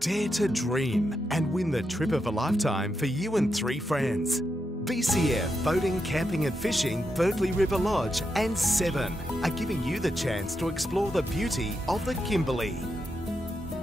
Dare to dream and win the trip of a lifetime for you and three friends. BCF Boating, Camping and Fishing, Berkeley River Lodge and Seven are giving you the chance to explore the beauty of the Kimberley.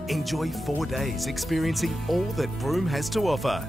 Enjoy four days experiencing all that Broome has to offer.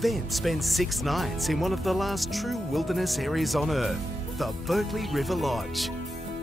Then spend six nights in one of the last true wilderness areas on Earth, the Berkeley River Lodge.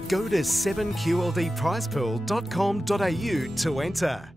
Go to 7qldprizepool.com.au to enter.